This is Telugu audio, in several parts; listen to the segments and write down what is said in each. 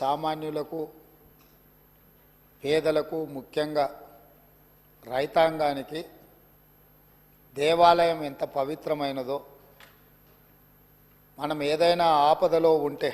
సామాన్యులకు పేదలకు ముఖ్యంగా రైతాంగానికి దేవాలయం ఎంత పవిత్రమైనదో మనం ఏదైనా ఆపదలో ఉంటే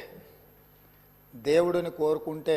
దేవుడిని కోరుకుంటే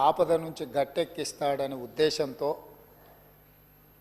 ఆపద నుంచి గట్టెక్కిస్తాడనే ఉద్దేశంతో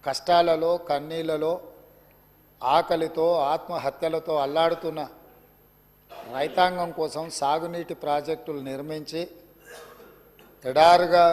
కష్టాలలో కన్నీళ్ళలో ఆకలితో ఆత్మహత్యలతో అల్లాడుతున్న రైతాంగం కోసం సాగునీటి ప్రాజెక్టులు నిర్మించి ఎడారుగా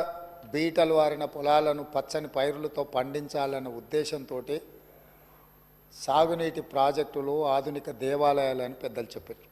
బీటలు వారిన పొలాలను పచ్చని పైరులతో పండించాలన్న ఉద్దేశంతో సాగునీటి ప్రాజెక్టులు ఆధునిక దేవాలయాలని పెద్దలు చెప్పారు.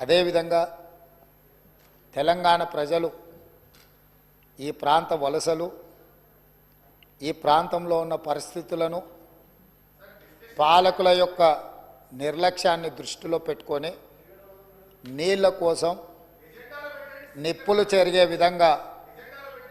అదేవిధంగా తెలంగాణ ప్రజలు ఈ ప్రాంత వలసలు ఈ ప్రాంతంలో ఉన్న పరిస్థితులను పాలకుల యొక్క నిర్లక్ష్యాన్ని దృష్టిలో పెట్టుకొని నీళ్ళ కోసం నిప్పులు చెరిగే విధంగా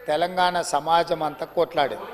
తెలంగాణ సమాజం అంతా కొట్లాడింది.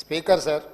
స్పీకర్ సార్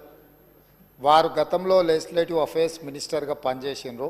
వారు గతంలో లెజిస్లేటివ్ అఫేర్స్ మినిస్టర్గా పనిచేసిండ్రు.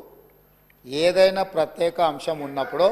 ఏదైనా ప్రత్యేక అంశం ఉన్నప్పుడు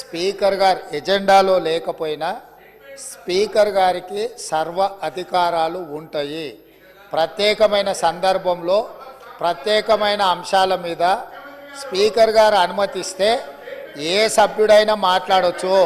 స్పీకర్ గారు ఎజెండాలో లేకపోయినా స్పీకర్ గారికి సర్వ అధికారాలు ఉంటాయి. ప్రత్యేకమైన సందర్భంలో ప్రత్యేకమైన అంశాల మీద స్పీకర్ గారు అనుమతిస్తే ఏ సభ్యుడైనా మాట్లాడచ్చు.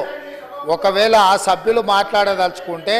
ఒకవేళ ఆ సభ్యులు మాట్లాడదలుచుకుంటే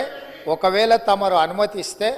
ఒకవేళ తమరు అనుమతిస్తే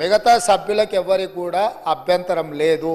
మిగతా సభ్యులకు ఎవరికి కూడా అభ్యంతరం లేదు.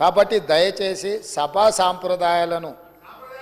కాబట్టి దయచేసి సభా సాంప్రదాయాలను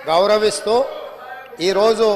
గౌరవిస్తూ ఈరోజు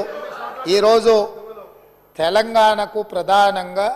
ఈరోజు తెలంగాణకు ప్రధానంగా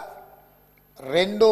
రెండు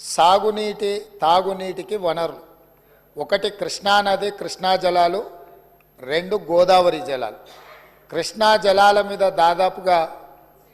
సాగునీటి తాగునీటికి వనరులు ఒకటి కృష్ణానది కృష్ణా జలాలు రెండు గోదావరి జలాలు. కృష్ణా జలాల మీద దాదాపుగా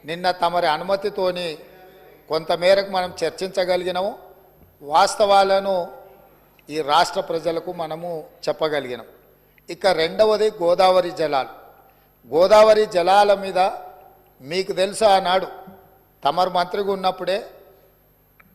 నిన్న తమరి అనుమతితోని కొంతమేరకు మనం చర్చించగలిగినాము. వాస్తవాలను ఈ రాష్ట్ర ప్రజలకు మనము చెప్పగలిగినాం ఇక రెండవది గోదావరి జలాలు. గోదావరి జలాల మీద మీకు తెలుసు ఆనాడు తమరు మంత్రిగా ఉన్నప్పుడే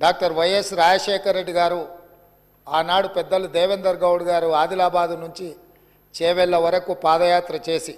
డాక్టర్ వైఎస్ రాజశేఖర రెడ్డి గారు ఆనాడు పెద్దలు దేవేందర్ గౌడ్ గారు ఆదిలాబాదు నుంచి చేవెళ్ళ వరకు పాదయాత్ర చేసి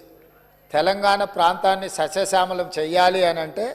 తెలంగాణ ప్రాంతాన్ని సస్యశ్యామలం చెయ్యాలి అని అంటే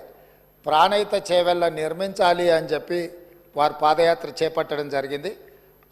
ప్రాణయిత చేవెళ్ళ నిర్మించాలి అని చెప్పి వారు పాదయాత్ర చేపట్టడం జరిగింది.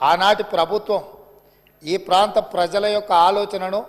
ఆనాటి ప్రభుత్వం ఈ ప్రాంత ప్రజల యొక్క ఆలోచనను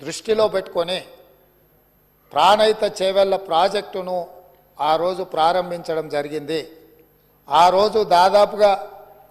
దృష్టిలో పెట్టుకొని ప్రాణయిత చేవెళ్ళ ప్రాజెక్టును ఆ రోజు ప్రారంభించడం జరిగింది. ఆ రోజు దాదాపుగా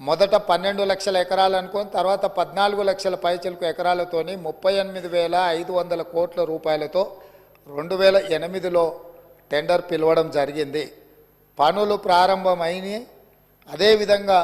మొదట పన్నెండు లక్షల ఎకరాలు అనుకొని తర్వాత పద్నాలుగు లక్షల పైచలకు ఎకరాలతోని ముప్పై ఎనిమిది వేల ఐదు వందల కోట్ల రూపాయలతో రెండు వేల ఎనిమిదిలో టెండర్ పిలవడం జరిగింది. పనులు ప్రారంభమైన అదేవిధంగా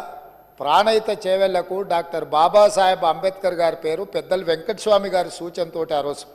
ప్రాణయిత చేవెళ్ళకు డాక్టర్ బాబాసాహెబ్ అంబేద్కర్ గారి పేరు పెద్దలు వెంకటస్వామి గారి సూచనతోటి ఆ రోజు.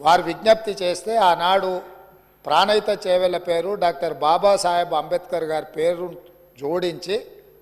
వారు విజ్ఞప్తి చేస్తే ఆనాడు ప్రాణహిత చేవెళ్ళ పేరు డాక్టర్ బాబాసాహెబ్ అంబేద్కర్ గారి పేరు జోడించి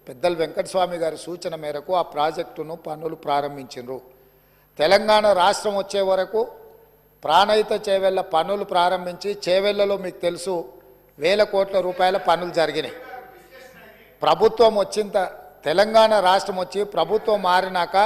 పెద్దల వెంకటస్వామి గారి సూచన మేరకు ఆ ప్రాజెక్టును పనులు ప్రారంభించిండ్రు తెలంగాణ రాష్ట్రం వచ్చే వరకు ప్రాణహిత చేవెళ్ళ పనులు ప్రారంభించి చేవెళ్ళలో మీకు తెలుసు వేల కోట్ల రూపాయల పనులు జరిగినాయి. ప్రభుత్వం వచ్చిన తెలంగాణ రాష్ట్రం వచ్చి ప్రభుత్వం మారినాక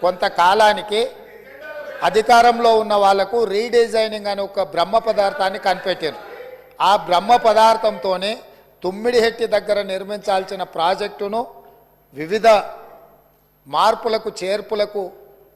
కొంతకాలానికి అధికారంలో ఉన్న వాళ్ళకు రీడిజైనింగ్ అనే ఒక బ్రహ్మ పదార్థాన్ని కనిపెట్టారు. ఆ బ్రహ్మ పదార్థంతోనే తుమ్మిడిహెట్టి దగ్గర నిర్మించాల్సిన ప్రాజెక్టును వివిధ మార్పులకు చేర్పులకు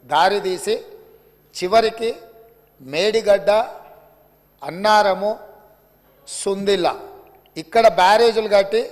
దారితీసి చివరికి మేడిగడ్డ అన్నారము సుందిల్ల ఇక్కడ బ్యారేజీలు కట్టి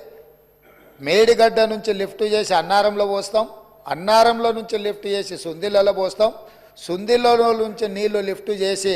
మేడిగడ్డ నుంచి లిఫ్ట్ చేసి అన్నారంలో పోస్తాం అన్నారంలో నుంచి లిఫ్ట్ చేసి సుందిల్లలో పోస్తాం సుందిలో నుంచి నీళ్ళు లిఫ్ట్ చేసి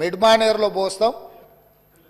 మిడ్మానేర్లో పోస్తాం.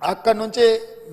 అక్కడి నుంచి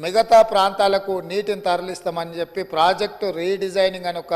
మిగతా ప్రాంతాలకు నీటిని తరలిస్తామని చెప్పి ప్రాజెక్టు రీడిజైనింగ్ అని ఒక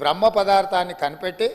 బ్రహ్మ పదార్థాన్ని కనిపెట్టి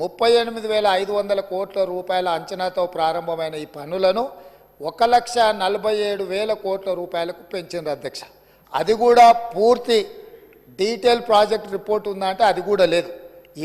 ముప్పై ఎనిమిది వేల ఐదు వందల కోట్ల రూపాయల అంచనాతో ప్రారంభమైన ఈ పనులను ఒక లక్ష నలభై ఏడు వేల కోట్ల రూపాయలకు పెంచింది అధ్యక్ష. అది కూడా పూర్తి డీటెయిల్ ప్రాజెక్ట్ రిపోర్ట్ ఉందంటే అది కూడా లేదు.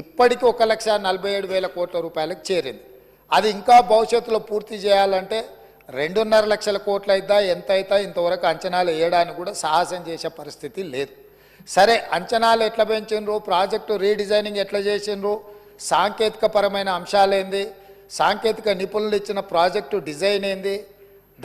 ఇప్పటికీ ఒక లక్ష నలభై ఏడు వేల కోట్ల రూపాయలకు చేరింది. అది ఇంకా భవిష్యత్తులో పూర్తి చేయాలంటే రెండున్నర లక్షల కోట్లు అవుతా ఎంత అవుతా ఇంతవరకు అంచనాలు వేయడానికి కూడా సాహసం చేసే పరిస్థితి లేదు. సరే అంచనాలు ఎట్లా పెంచిండ్రు ప్రాజెక్టు రీడిజైనింగ్ ఎట్లా చేసిండ్రు సాంకేతిక పరమైన అంశాలేంది సాంకేతిక నిపుణులు ఇచ్చిన ప్రాజెక్టు డిజైన్ ఏంది?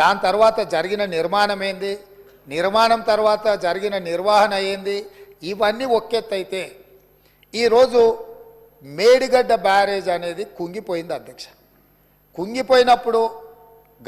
దాని తర్వాత జరిగిన నిర్మాణం ఏంది? నిర్మాణం తర్వాత జరిగిన నిర్వహణ ఏంది? ఇవన్నీ ఒకెత్తైతే ఈరోజు మేడిగడ్డ బ్యారేజ్ అనేది కుంగిపోయింది అధ్యక్ష. కుంగిపోయినప్పుడు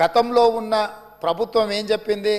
గతంలో ఉన్న ప్రభుత్వం ఏం చెప్పింది?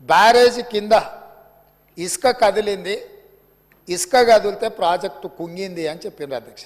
బ్యారేజ్ కింద ఇసుక కదిలింది. ఇసుక కదిలితే ప్రాజెక్టు కుంగింది అని చెప్పిండ్రు అధ్యక్ష.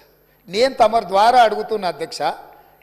నేను తమరి ద్వారా అడుగుతున్న అధ్యక్ష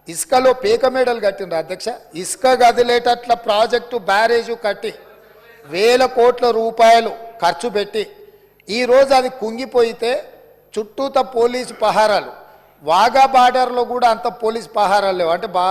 ఇసుకలో పేక మేడలు కట్టిండ్రు అధ్యక్ష. ఇసుక కదిలేటట్ల ప్రాజెక్టు బ్యారేజు కట్టి వేల కోట్ల రూపాయలు ఖర్చు పెట్టి ఈరోజు అది కుంగిపోయితే చుట్టూత పోలీసు పహారాలు. వాగా బార్డర్లో కూడా అంత పోలీస్ పహారాలు లేవు. అంటే బా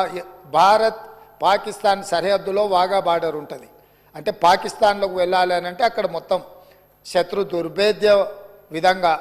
భారత్ పాకిస్తాన్ సరిహద్దులో వాగా బార్డర్ ఉంటుంది. అంటే పాకిస్తాన్లోకి వెళ్ళాలి అని అంటే అక్కడ మొత్తం శత్రు దుర్భేద్య విధంగా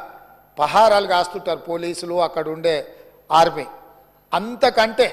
పహారాలు కాస్తుంటారు పోలీసులు అక్కడ ఉండే ఆర్మీ. అంతకంటే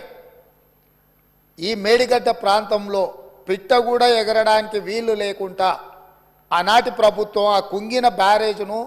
ఈ మేడిగడ్డ ప్రాంతంలో పిట్ట కూడా ఎగరడానికి వీలు లేకుండా ఆనాటి ప్రభుత్వం ఆ కుంగిన బ్యారేజ్ను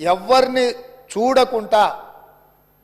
ఎవరిని చూడకుండా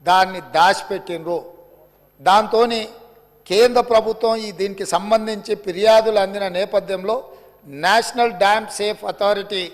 దాన్ని దాచిపెట్టినరు దాంతో కేంద్ర ప్రభుత్వం ఈ దీనికి సంబంధించి ఫిర్యాదులు అందిన నేపథ్యంలో నేషనల్ డ్యామ్ సేఫ్ అథారిటీ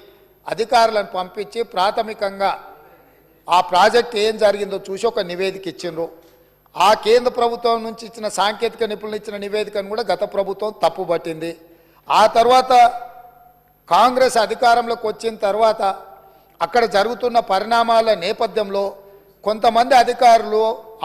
అధికారులను పంపించి ప్రాథమికంగా ఆ ప్రాజెక్ట్ ఏం జరిగిందో చూసి ఒక నివేదిక ఇచ్చిండ్రు. ఆ కేంద్ర ప్రభుత్వం నుంచి ఇచ్చిన సాంకేతిక నిపుణులు ఇచ్చిన నివేదికను కూడా గత ప్రభుత్వం తప్పుపట్టింది. ఆ తర్వాత కాంగ్రెస్ అధికారంలోకి వచ్చిన తర్వాత అక్కడ జరుగుతున్న పరిణామాల నేపథ్యంలో కొంతమంది అధికారులు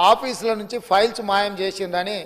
ఆఫీసుల నుంచి ఫైల్స్ మాయం చేసిందని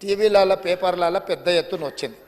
టీవీలలో పేపర్లలో పెద్ద ఎత్తున వచ్చింది.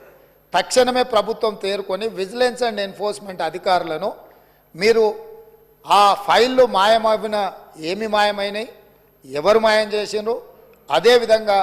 తక్షణమే ప్రభుత్వం తేరుకొని విజిలెన్స్ అండ్ ఎన్ఫోర్స్మెంట్ అధికారులను మీరు ఆ ఫైళ్ళు మాయమైన ఏమి మాయమైనవి ఎవరు మాయం చేసిండ్రు? అదేవిధంగా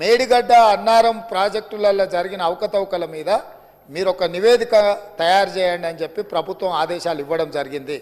మేడిగడ్డ అన్నారం ప్రాజెక్టులలో జరిగిన అవకతవకల మీద మీరు ఒక నివేదిక తయారు చేయండి అని చెప్పి ప్రభుత్వం ఆదేశాలు ఇవ్వడం జరిగింది.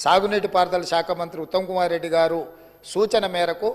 సాగునీటి పారుదల శాఖ మంత్రి ఉత్తమ్ కుమార్ రెడ్డి గారు సూచన మేరకు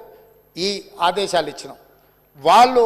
ఈ ఆదేశాలు ఇచ్చినాం. వాళ్ళు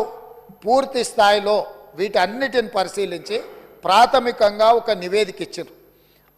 పూర్తి స్థాయిలో వీటన్నిటిని పరిశీలించి ప్రాథమికంగా ఒక నివేదిక ఇచ్చారు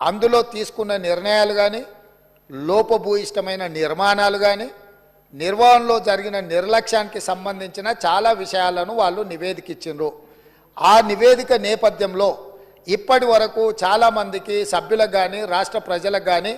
అందులో తీసుకున్న నిర్ణయాలు కానీ లోపభూయిష్టమైన నిర్మాణాలు కానీ నిర్వహణలో జరిగిన నిర్లక్ష్యానికి సంబంధించిన చాలా విషయాలను వాళ్ళు నివేదిక ఇచ్చిండ్రు ఆ నివేదిక నేపథ్యంలో ఇప్పటి వరకు చాలామందికి సభ్యులకు కానీ రాష్ట్ర ప్రజలకు కానీ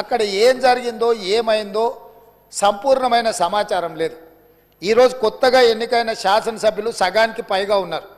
అక్కడ ఏం జరిగిందో ఏమైందో సంపూర్ణమైన సమాచారం లేదు. ఈరోజు కొత్తగా ఎన్నికైన శాసనసభ్యులు సగానికి పైగా ఉన్నారు.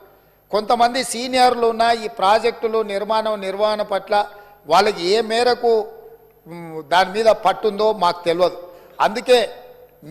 కొంతమంది సీనియర్లు ఉన్న ఈ ప్రాజెక్టులు నిర్మాణం నిర్వహణ పట్ల వాళ్ళకి ఏ మేరకు దాని మీద పట్టుందో మాకు తెలియదు అందుకే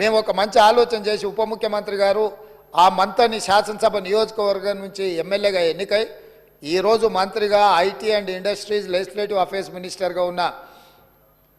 మేము ఒక మంచి ఆలోచన చేసి ఉప ముఖ్యమంత్రి గారు ఆ మంత్రిని శాసనసభ నియోజకవర్గం నుంచి ఎమ్మెల్యేగా ఎన్నికై ఈరోజు మంత్రిగా IT and industries legislative affairs మినిస్టర్గా ఉన్న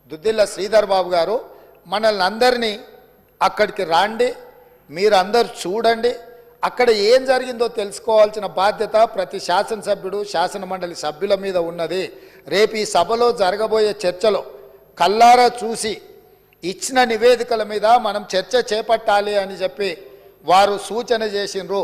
దుద్దిల్ల శ్రీధర్ బాబు గారు మనల్ని అందరినీ అక్కడికి రాండి మీరందరు చూడండి అక్కడ ఏం జరిగిందో తెలుసుకోవాల్సిన బాధ్యత ప్రతి శాసనసభ్యుడు శాసనమండలి సభ్యుల మీద ఉన్నది. రేపు ఈ సభలో జరగబోయే చర్చలో కల్లారా చూసి ఇచ్చిన నివేదికల మీద మనం చర్చ చేపట్టాలి అని చెప్పి వారు సూచన చేసిండ్రు.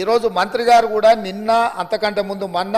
ఈరోజు మంత్రి గారు కూడా నిన్న అంతకంటే ముందు మొన్న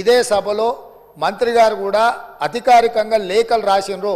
ఇదే సభలో మంత్రి గారు కూడా అధికారికంగా లేఖలు రాసిండ్రు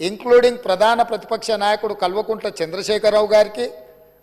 ఇంక్లూడింగ్ ప్రధాన ప్రతిపక్ష నాయకుడు కల్వకుంట్ల చంద్రశేఖరరావు గారికి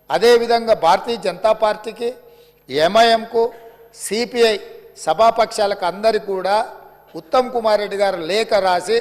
అదేవిధంగా భారతీయ జనతా పార్టీకి ఎంఐఎంకు సిపిఐ సభాపక్షాలకు అందరికీ కూడా ఉత్తమ్ కుమార్ రెడ్డి గారు లేఖ రాసి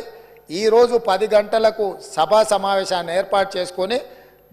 ఈరోజు పది గంటలకు సభా సమావేశాన్ని ఏర్పాటు చేసుకొని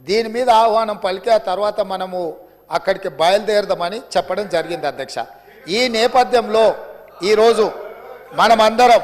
దీని మీద ఆహ్వానం పలికి ఆ తర్వాత మనము అక్కడికి బయలుదేరదామని చెప్పడం జరిగింది అధ్యక్ష. ఈ నేపథ్యంలో ఈరోజు మనమందరం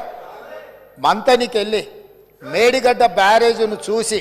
మంతనికి వెళ్ళి మేడిగడ్డ బ్యారేజ్ను చూసి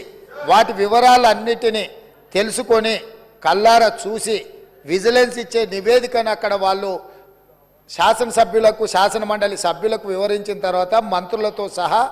వాటి వివరాలన్నిటినీ తెలుసుకొని కల్లార చూసి విజిలెన్స్ ఇచ్చే నివేదికను అక్కడ వాళ్ళు శాసనసభ్యులకు శాసన మండలి సభ్యులకు వివరించిన తర్వాత మంత్రులతో సహా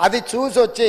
అది చూసి వచ్చి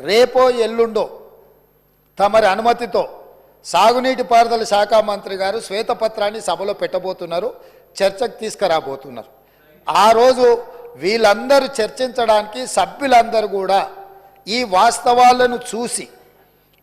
రేపో ఎల్లుండో తమరి అనుమతితో సాగునీటి పారుదల శాఖ మంత్రి గారు శ్వేతపత్రాన్ని సభలో పెట్టబోతున్నారు చర్చకు తీసుకురాబోతున్నారు. ఆ రోజు వీళ్ళందరూ చర్చించడానికి సభ్యులందరూ కూడా ఈ వాస్తవాలను చూసి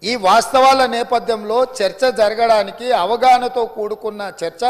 ఈ వాస్తవాల నేపథ్యంలో చర్చ జరగడానికి అవగాహనతో కూడుకున్న చర్చ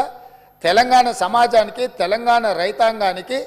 తెలంగాణ సమాజానికి తెలంగాణ రైతాంగానికి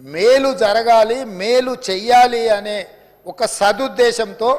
మేలు జరగాలి మేలు చెయ్యాలి అనే ఒక సదుద్దేశంతో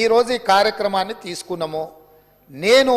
ఈరోజు ఈ కార్యక్రమాన్ని తీసుకున్నాము. నేను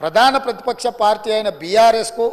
ప్రధాన ప్రతిపక్ష పార్టీ అయిన బీఆర్ఎస్కు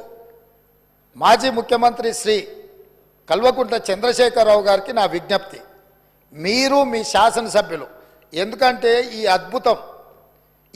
మాజీ ముఖ్యమంత్రి శ్రీ కల్వకుంట్ల చంద్రశేఖరరావు గారికి నా విజ్ఞప్తి. మీరు మీ శాసనసభ్యులు. ఎందుకంటే ఈ అద్భుతం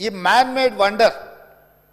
ఈ మ్యాన్ మేడ్ వండర్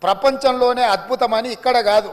ప్రపంచంలోనే అద్భుతమని ఇక్కడ కాదు.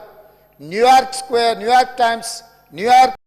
New York square New York Times New York